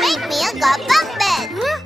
Make me a good bed.